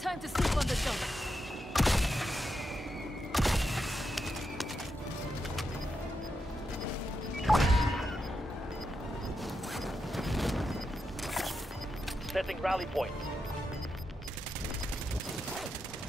time to sleep on the job. Setting rally point.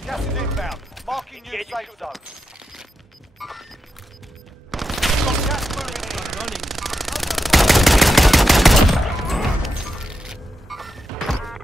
Gas is inbound. Marking new Engaging safe zone. Got gas moving.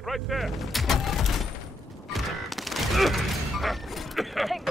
Right there. Thanks.